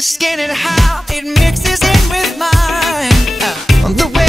his skin and how it mixes in with mine. Uh, the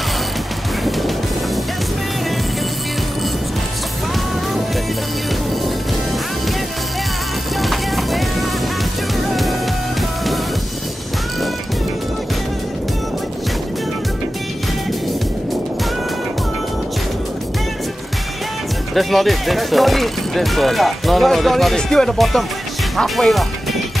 That's not it. That's That's not uh, it. That's uh, no, no, no, it's that's not It's it. still at the bottom. Halfway lah.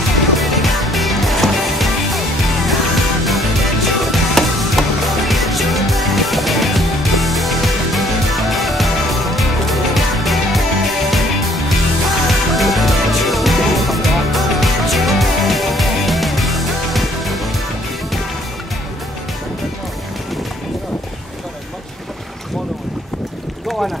わない。